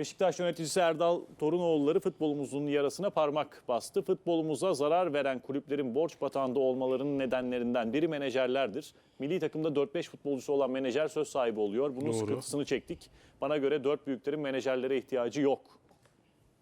Beşiktaş yöneticisi Erdal Torunoğulları futbolumuzun yarasına parmak bastı. Futbolumuza zarar veren kulüplerin borç batağında olmalarının nedenlerinden biri menajerlerdir. Milli takımda 4-5 futbolcusu olan menajer söz sahibi oluyor. Bunun Doğru. sıkıntısını çektik. Bana göre dört büyüklerin menajerlere ihtiyacı yok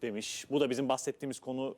demiş. Bu da bizim bahsettiğimiz konu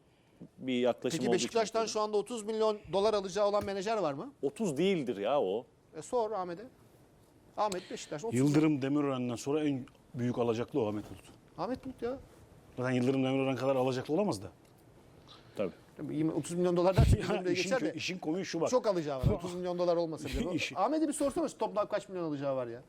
bir yaklaşım Peki Beşiktaş'tan şu anda 30 milyon dolar alacağı olan menajer var mı? 30 değildir ya o. E sor Ahmet'e. Ahmet Beşiktaş 30 milyon. Yıldırım Demirören'den sonra en büyük alacaklı o Ahmet Bulut. Ahmet Bulut ya. Zaten Yıldırım Demirören kadar alacaklı olamaz da. Tabii. Tabii yirmi- 30 milyon dolar dersen Ya, Yıldırım diye işin, geçer de. işin komiği şu bak. Çok alacağı var. 30 milyon dolar olmasa bile. İşi- Ahmet'e bir sorsana şu toplam kaç milyon alacağı var ya.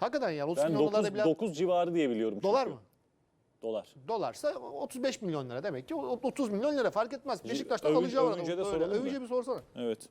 Hakikaten ya 30 Ben milyon dolar 9, da bile 9 civarı diye biliyorum. dolar çünkü. mı? Dolar. Dolarsa 35 milyon lira demek ki o- 30 milyon lira fark etmez. Beşiktaş'tan Övün- alacağı var. övünce de soralım da. Övünce bir sorsana. Evet.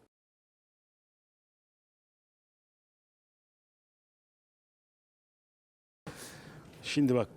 Şimdi bak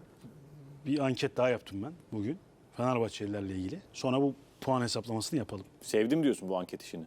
bir anket daha yaptım ben bugün. Fenerbahçelilerle ilgili. Sonra bu puan hesaplamasını yapalım. Sevdim diyorsun bu anket işini.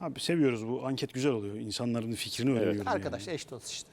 Abi seviyoruz bu anket güzel oluyor. İnsanların fikrini öğreniyoruz. yani. Arkadaş eş dost işte.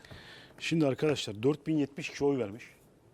Şimdi arkadaşlar 4070 kişi oy vermiş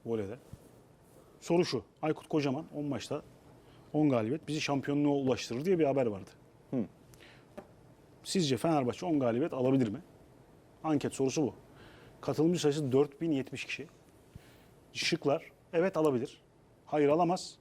voleyde. Soru şu. Aykut Kocaman 10 maçta 10 galibiyet bizi şampiyonluğa ulaştırır diye bir haber vardı. Sizce Fenerbahçe 10 galibiyet alabilir mi? Anket sorusu bu. Katılımcı sayısı 4070 kişi. Şıklar evet alabilir. Hayır alamaz.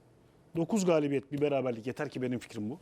9 galibiyet bir beraberlik yeter ki benim fikrim bu.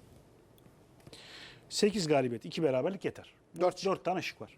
8 galibiyet 2 beraberlik yeter. Dört. 4 tane şık var.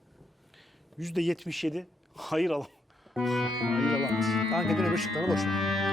%77 hayır alam. Hayır alamaz. Anketin öbür şıklarını boş ver.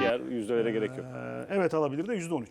Diğer yüzdelere gerek yok. Ee, evet alabilir de %13.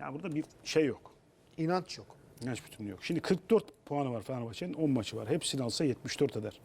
Yani burada bir şey yok. İnanç yok. İnanç bütünlüğü yok. Şimdi 44 puanı var Fenerbahçe'nin 10 maçı var. Hepsini alsa 74 eder.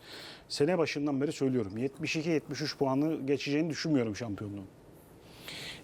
Sene başından beri söylüyorum. 72-73 puanı geçeceğini düşünmüyorum şampiyonluğun.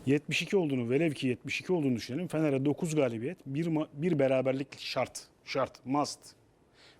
72 olduğunu velev ki 72 olduğunu düşünelim. Fener'e 9 galibiyet, bir, bir beraberlik şart. Şart, must.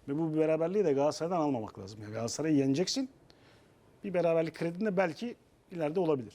Ve bu beraberliği de Galatasaray'dan almamak lazım. Yani Galatasaray'ı yeneceksin. Bir beraberlik kredin de belki ileride olabilir.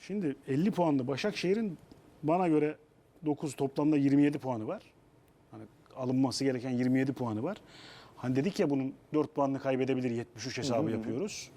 Şimdi 50 puanlı Başakşehir'in bana göre 9 toplamda 27 puanı var. Alınması gereken 27 puanı var. Hani dedik ya bunun 4 puanını kaybedebilir 73 hesabı yapıyoruz.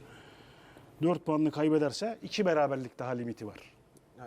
4 puanını kaybederse 2 beraberlik daha limiti var.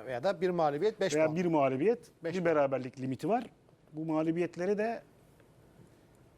Veya da bir mağlubiyet 5 Veya puan. bir mağlubiyet, Beş bir beraberlik limiti var. Bu mağlubiyetleri de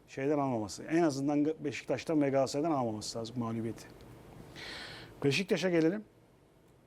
şeyden almaması. En azından Beşiktaş'tan ve Galatasaray'dan almaması lazım mağlubiyeti. Beşiktaş'a gelelim.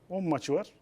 10 maçı var.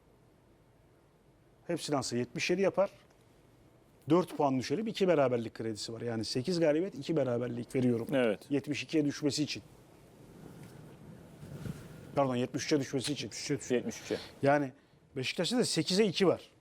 Hepsini alsa 77 yapar. 4 puan düşelim. 2 beraberlik kredisi var. Yani 8 galibiyet 2 beraberlik veriyorum. Evet. 72'ye düşmesi için. Pardon 73'e düşmesi için. 73'e. Yani Beşiktaş'ta da 8'e 2 var.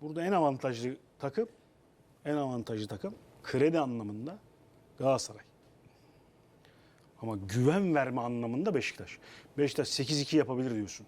Burada en avantajlı takım, en avantajlı takım kredi anlamında Galatasaray. Ama güven verme anlamında Beşiktaş. Beşiktaş 8-2 yapabilir diyorsun.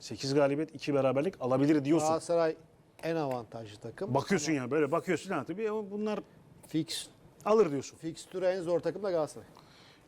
8 galibiyet, 2 beraberlik alabilir diyorsun. Galatasaray en avantajlı takım. Bakıyorsun ya böyle bakıyorsun ha tabii ama bunlar Fix. alır diyorsun. Fikstüre en zor takım da Galatasaray.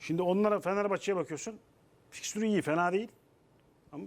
Şimdi onlara Fenerbahçe'ye bakıyorsun. Fikstürü iyi, fena değil. Ama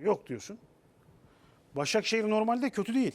yok diyorsun. Başakşehir normalde kötü değil.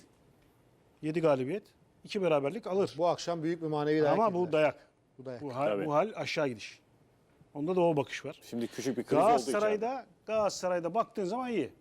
7 galibiyet, 2 beraberlik alır. Bu akşam büyük bir manevi dayak Ama bu yediler. dayak. Bu dayak. Bu hal, Tabii. bu hal aşağı gidiş. Onda da o bakış var. Şimdi küçük bir kriz oldu içeride. Galatasaray'da Galatasaray'da baktığın zaman iyi.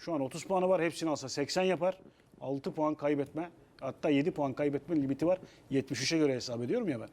Şu an 30 puanı var. Hepsini alsa 80 yapar. 6 puan kaybetme. Hatta 7 puan kaybetme limiti var. 73'e göre hesap ediyorum ya ben.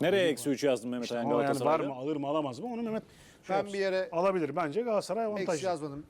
Nereye eksi 3 yazdın Mehmet Ayan Ama yani var mı alır mı alamaz mı onu Mehmet şey Ben yapsın. bir yere alabilir. Bence Galatasaray eksi avantajlı. yazmadım.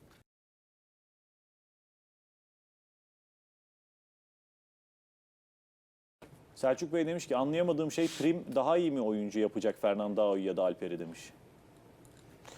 Selçuk Bey demiş ki anlayamadığım şey Prim daha iyi mi oyuncu yapacak Fernandao'yu ya da Alper'i demiş.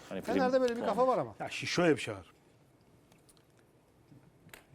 Hani Prim- Fener'de böyle bir kafa var ama. Ya şöyle bir şey var.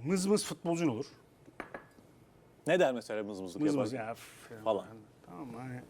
Mız mız futbolcun olur. Ne der mesela mızmızlık Mız yapar? mız ya f- Falan. Tamam mı? hani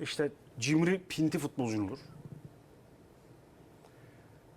işte cimri pinti futbolcun olur.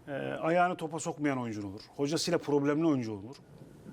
Ee, ayağını topa sokmayan oyuncun olur. Hocasıyla problemli oyuncu olur.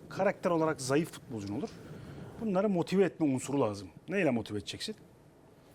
Karakter olarak zayıf futbolcun olur. Bunları motive etme unsuru lazım. Neyle motive edeceksin?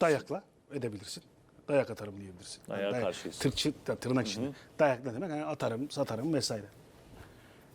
Dayakla edebilirsin. Dayak atarım diyebilirsin. Dayağa Dayak- karşıyız. Tırçı, tırnak içinde. Dayak ne demek? Yani atarım, satarım vesaire.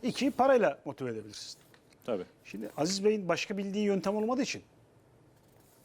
İki, parayla motive edebilirsin. Tabii. Şimdi Aziz Bey'in başka bildiği yöntem olmadığı için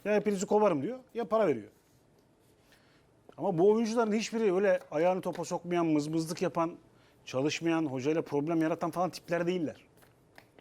ya hepinizi kovarım diyor ya para veriyor. Ama bu oyuncuların hiçbiri öyle ayağını topa sokmayan, mızmızlık yapan, çalışmayan, hocayla problem yaratan falan tipler değiller.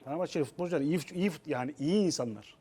Fenerbahçeli futbolcular iyi, iyi yani iyi insanlar.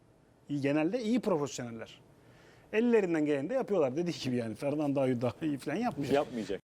İyi, genelde iyi profesyoneller. Ellerinden geleni de yapıyorlar. Dediği gibi yani Fernando Ayu daha iyi falan yapmayacak. Yapmayacak.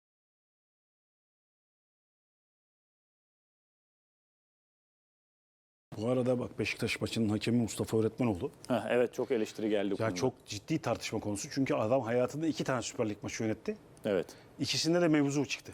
Bu arada bak Beşiktaş maçının hakemi Mustafa Öğretmenoğlu. Heh, evet çok eleştiri geldi. Ya konuda. çok ciddi tartışma konusu. Çünkü adam hayatında iki tane Süper Lig maçı yönetti. Evet. İkisinde de mevzu çıktı.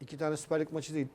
İki tane Süper Lig maçı değil.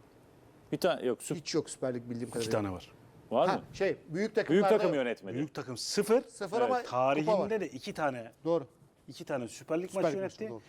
Bir tane yok süp Hiç yok Süper Lig bildiğim İki kadarıyla. tane var. var Ha, mı? şey büyük takımlarda Büyük takım yönetmedi. Büyük takım sıfır. Sıfır Evet, ama. Tarihinde de iki tane Doğru. iki tane Süper Lig Süper maçı Lig maçı, yönetti. doğru.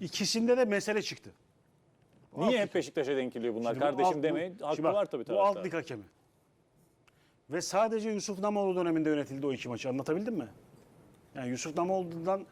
İkisinde de mesele çıktı. Niye hep Beşiktaş'a denk geliyor bunlar? Şimdi bu alt- Kardeşim bu- demeyin. Hakkı bak, var tabii Bu alt lig hakemi. Ve sadece Yusuf Namoğlu döneminde yönetildi o iki maçı. Anlatabildim mi? Yani Yusuf Namoğlu'dan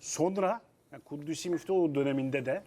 sonra yani Kudüs'ü Müftüoğlu döneminde de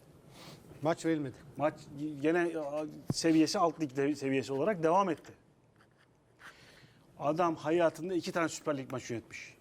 Maç verilmedi. maç gene seviyesi alt lig seviyesi olarak devam etti. Adam hayatında iki tane Süper Lig maçı yönetmiş.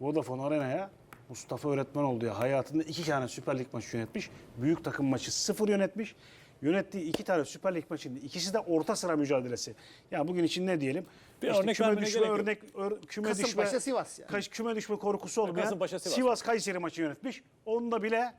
Vodafone Arena'ya Mustafa öğretmen oldu ya. Hayatında iki tane Süper Lig maçı yönetmiş. Büyük takım maçı sıfır yönetmiş. Yönettiği iki tane Süper Lig maçında ikisi de orta sıra mücadelesi. Ya bugün için ne diyelim? Bir örnek küme düşme, örnek, ör- küme düşme, Kasımpaşa Sivas yani. kaç- küme düşme korkusu olmayan Kasımpaşa Sivas. Sivas Kayseri maçı yönetmiş. Onda bile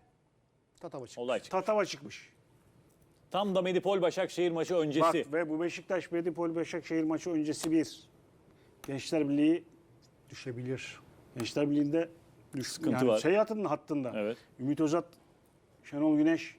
Tata maçı. Olay çıktı. tatava çıkmış. Tam da Medipol Başakşehir maçı öncesi. Bak ve bu Beşiktaş Medipol Başakşehir maçı öncesi bir Gençler Birliği Düşebilir. Gençler Birliği'nde düş, Sıkıntı yani var. şey hattının hattında. Evet. Ümit Özat, Şenol Güneş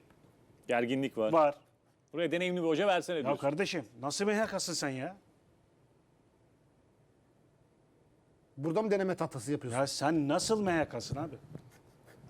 Gerginlik var. var. Buraya deneyimli bir hoca versene Ya diyorsun. kardeşim nasıl meyhakasın sen ya? Burada mı deneme tahtası yapıyorsun? Ya sen nasıl meyhakasın abi?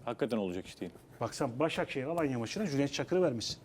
Hakikaten olacak iş değil. Bak sen Başakşehir Alanya maçına Cüneyt Çakır'ı vermişsin.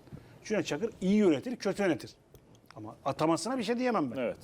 Cüneyt Çakır iyi yönetir, kötü yönetir. Ama atamasına bir şey diyemem ben. Evet.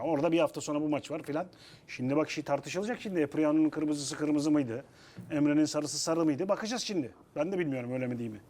Ya orada bir hafta sonra bu maç var filan. Şimdi bak şey tartışılacak şimdi. Epriano'nun kırmızısı kırmızı mıydı? Emre'nin sarısı sarı mıydı? Bakacağız şimdi. Ben de bilmiyorum öyle mi değil mi?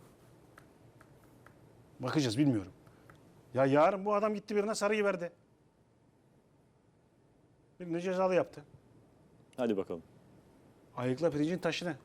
Bakacağız bilmiyorum. Ya yarın bu adam gitti birine sarıyı verdi. Birine cezalı yaptı. Hadi bakalım. Ayıkla pirincin taşını.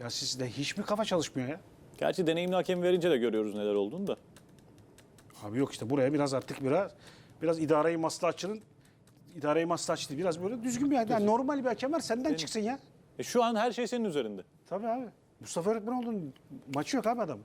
Ya sizde hiç mi kafa çalışmıyor ya? Gerçi deneyimli hakem verince de görüyoruz neler olduğunu da. Abi yok işte buraya biraz artık biraz biraz idareyi maslahatçının idareyi maslahatçı. Biraz böyle düzgün bir yani normal bir hakem var senden çıksın ya. E şu an her şey senin üzerinde. Tabii abi. Mustafa Öğretmen oldun. Maçı yok abi adam.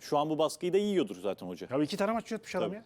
Şu an bu baskıyı da yiyordur zaten hoca. Ya iki tane maç yönetmiş adam Tabii. ya.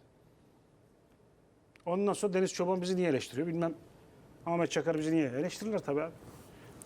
Ondan sonra Deniz Çoban bizi niye eleştiriyor bilmem. Ahmet Çakar bizi niye eleştirirler tabii abi.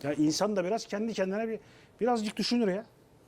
Ya insan da biraz kendi kendine bir birazcık düşünür ya.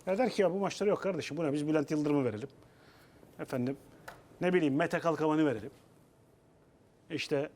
Ya der ki ya bu maçları yok kardeşim. Buna biz Bülent Yıldırım'ı verelim. Efendim ne bileyim Mete Kalkavan'ı verelim. İşte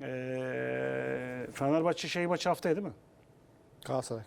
eee Fenerbahçe şey maçı haftaya değil mi? Galatasaray.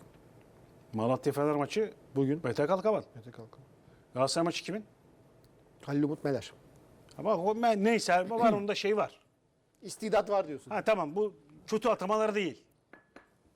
Malatya Fener maçı bugün Mete Kalkavan. Mete Kalkan. Galatasaray maçı kimin? Halil Umut Meler. Ama o me- neyse var onda şey var. İstidat var diyorsun. Ha tamam bu kötü atamalar değil.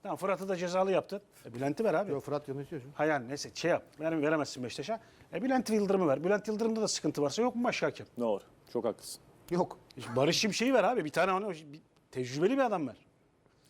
Tamam Fırat'ı da cezalı yaptın. E, Bülent'i ver abi. Yo Fırat yönetiyor şimdi. Ha yani neyse şey yap. Yani veremezsin Beşiktaş'a. E Bülent Yıldırım'ı ver. Bülent Yıldırım'da da sıkıntı varsa yok mu başka hakem? Doğru. Çok haklısın. Yok. Barış Şimşek'i ver abi. Bir tane onu bir tecrübeli bir adam ver.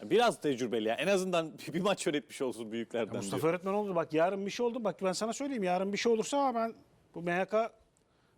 Biraz tecrübeli ya. En azından bir maç yönetmiş olsun büyüklerden Mustafa diyor. öğretmen oldu. Bak yarın bir şey oldu. Bak ben sana söyleyeyim. Yarın bir şey olursa ben bu MHK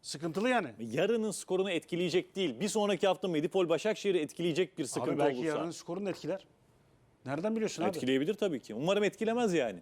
sıkıntılı yani. Yarının skorunu etkileyecek değil. Bir sonraki hafta Medipol Başakşehir'i etkileyecek bir sıkıntı abi belki olursa. yarın skorunu etkiler. Nereden biliyorsun abi? Etkileyebilir tabii ki. Umarım etkilemez yani.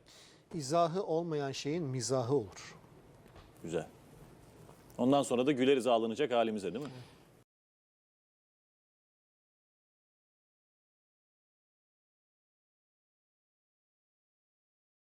İzahı olmayan şeyin mizahı olur. Güzel. Ondan sonra da güleriz ağlanacak halimize değil mi?